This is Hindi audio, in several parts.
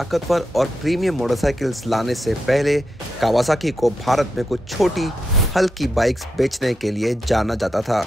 ताकतवर और प्रीमियम मोटरसाइकिल्स लाने से पहले कावासाकी को भारत में कुछ छोटी, हल्की बाइक्स बेचने के लिए जाना जाता था।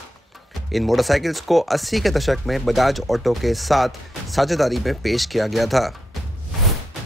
इन मोटरसाइकिल्स को 80 के दशक में बजाज ऑटो के साथ साझेदारी में पेश किया गया था।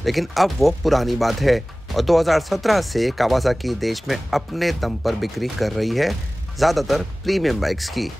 लेकिन अब वो पुरानी बात है और 2017 से कावासाकी देश में अपने दम पर बिक्री कर रही है, ज़्यादातर प्रीमियम बाइक्स की।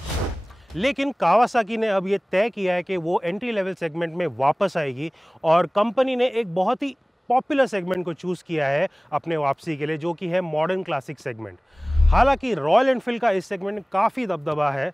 लेकिन कावासाकी ने अब ये तय किया है कि वो एंट्री लेवल सेगमेंट में वापस आएगी और कंपनी ने एक बहुत ही पॉपुलर सेगमेंट को चूज़ किया है अपने वापसी के लिए, जो कि है मॉडर्न क्लासिक सेगमेंट हालाँकि रॉयल एनफील्ड का इस सेगमेंट काफ़ी दबदबा है।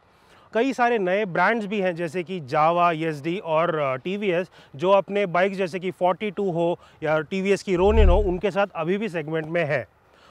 कई सारे नए ब्रांड्स भी हैं, जैसे कि जावा डी और TVS जो अपने बाइक जैसे कि 42 हो या TVS की रोनिन हो, उनके साथ अभी भी सेगमेंट में है।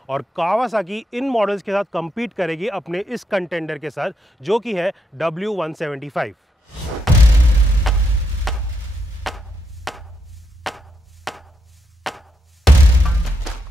और कावासाकी इन मॉडल्स के साथ compete करेगी अपने इस कंटेंडर के साथ, जो कि है W175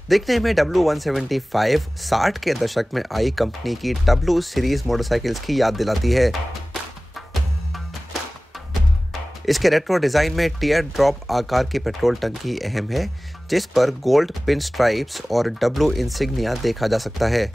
देखने में W175 60 के दशक में आई कंपनी की W सीरीज़ मोटरसाइकिल्स की याद दिलाती है। इसके रेट्रो डिज़ाइन में टीयर ड्रॉप आकार की पेट्रोल टंकी अहम है, जिस पर गोल्ड पिन स्ट्राइप्स और डब्लू इंसिग्निया देखा जा सकता है।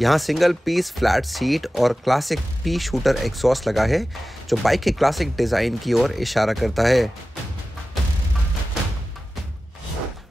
यहाँ सिंगल पीस फ्लैट सीट और क्लासिक पी शूटर एग्जॉस्ट लगा है, जो बाइक के क्लासिक डिज़ाइन की ओर इशारा करता है।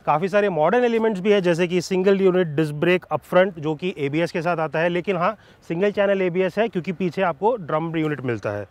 काफ़ी सारे मॉडर्न एलिमेंट्स भी है, जैसे कि single unit disc brake up front जो कि एबीएस के साथ आता है। लेकिन हाँ सिंगल चैनल एबीएस है, क्योंकि पीछे आपको ड्रम यूनिट मिलता है।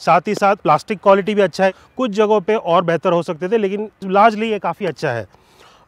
साथ ही साथ प्लास्टिक क्वालिटी भी अच्छा है। कुछ जगहों पे और बेहतर हो सकते थे, लेकिन लार्जली ये काफ़ी अच्छा है।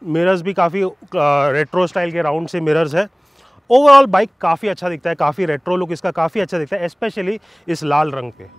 मिरर्स भी काफ़ी रेट्रो स्टाइल के राउंड से मिरर्स है। ओवरऑल बाइक काफ़ी अच्छा दिखता है, काफ़ी रेट्रो लुक इसका काफ़ी अच्छा दिखता है स्पेशली इस लाल रंग पे।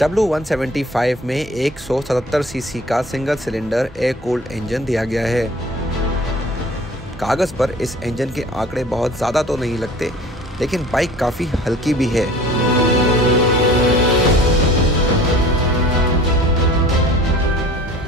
W175 में 177 सीसी का single cylinder air cooled engine दिया गया है। कागज़ पर इस इंजन के आंकड़े बहुत ज़्यादा तो नहीं लगते, लेकिन बाइक काफ़ी हल्की भी है।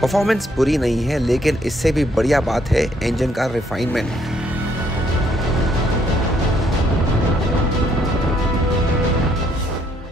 परफॉर्मेंस बुरी नहीं है, लेकिन इससे भी बढ़िया बात है इंजन का रिफाइनमेंट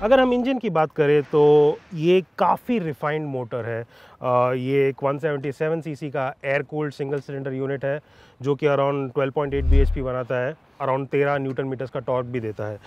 अगर हम इंजन की बात करें तो ये काफ़ी रिफाइंड मोटर है। आ, ये एक 177 सीसी का air cooled single cylinder unit है जो कि अराउंड 12.8 बीएचपी बनाता है अराउंड 13 न्यूटन मीटर्स का टॉर्क भी देता है।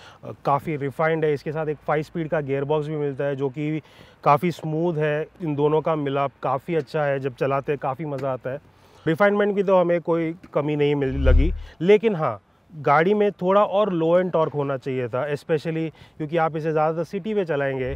काफ़ी रिफाइंड है। इसके साथ एक फाइव स्पीड का गियर बॉक्स भी मिलता है जो कि काफ़ी स्मूथ है। इन दोनों का मिलाप काफ़ी अच्छा है जब चलाते काफ़ी मज़ा आता है। रिफाइनमेंट की तो हमें कोई कमी नहीं मिल लगी। लेकिन हाँ गाड़ी में थोड़ा और लो एंड टॉर्क होना चाहिए था स्पेशली क्योंकि आप इसे ज़्यादातर सिटी में चलाएँगे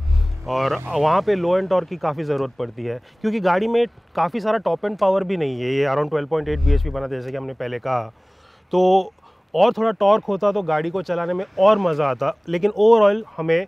और वहाँ पे लो एंड टॉर्क की काफ़ी ज़रूरत पड़ती है। क्योंकि गाड़ी में काफ़ी सारा टॉप एंड पावर भी नहीं है, ये अराउंड 12.8 पॉइंट बना जैसे कि हमने पहले कहा। तो और थोड़ा टॉर्क होता तो गाड़ी को चलाने में और मज़ा आता, लेकिन ओवरऑल हमें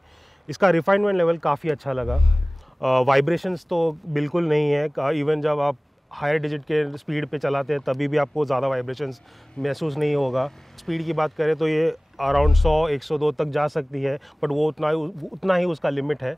इसका रिफाइनमेंट लेवल काफ़ी अच्छा लगा। वाइब्रेशंस तो बिल्कुल नहीं है इवन जब आप हायर डिजिट के स्पीड पे चलाते हैं, तभी भी आपको ज़्यादा वाइब्रेशंस महसूस नहीं होगा। स्पीड की बात करें तो ये अराउंड 100 102 तक जा सकती है बट वो उतना उतना ही उसका लिमिट है।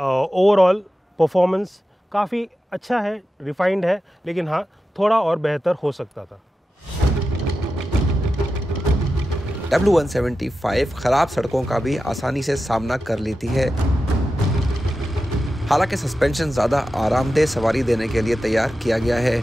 ओवरऑल परफॉर्मेंस काफ़ी अच्छा है रिफाइंड है, लेकिन हाँ थोड़ा और बेहतर हो सकता था। W175 ख़राब सड़कों का भी आसानी से सामना कर लेती है। हालाँकि सस्पेंशन ज़्यादा आरामदेह सवारी देने के लिए तैयार किया गया है।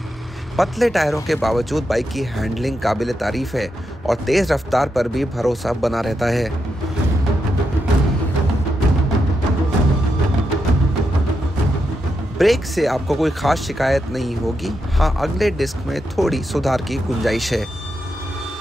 पतले टायरों के बावजूद बाइक की हैंडलिंग काबिल तारीफ़ है और तेज रफ्तार पर भी भरोसा बना रहता है। ब्रेक से आपको कोई खास शिकायत नहीं होगी। हाँ अगले डिस्क में थोड़ी सुधार की गुंजाइश है।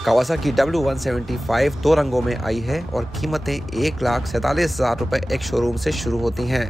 कावासा की W175 दो रंगों में आई है और कीमतें एक लाख सैतालीस हज़ार रुपए एक शोरूम से शुरू होती हैं।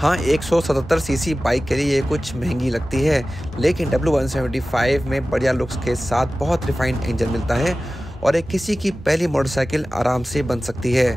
हाँ 177 सीसी बाइक के लिए ये कुछ महँगी लगती है, लेकिन W175 में बढ़िया लुक्स के साथ बहुत रिफाइंड इंजन मिलता है और एक किसी की पहली मोटरसाइकिल आराम से बन सकती है।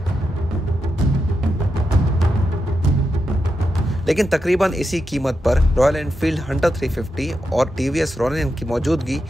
लेकिन तकरीबन इसी कीमत पर रॉयल एनफील्ड हंटर 350 और टी वी एस की मौजूदगी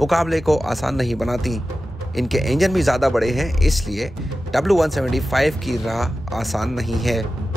मुकाबले को आसान नहीं बनाती। इनके इंजन भी ज़्यादा बड़े हैं, इसलिए W175 की राह आसान नहीं है।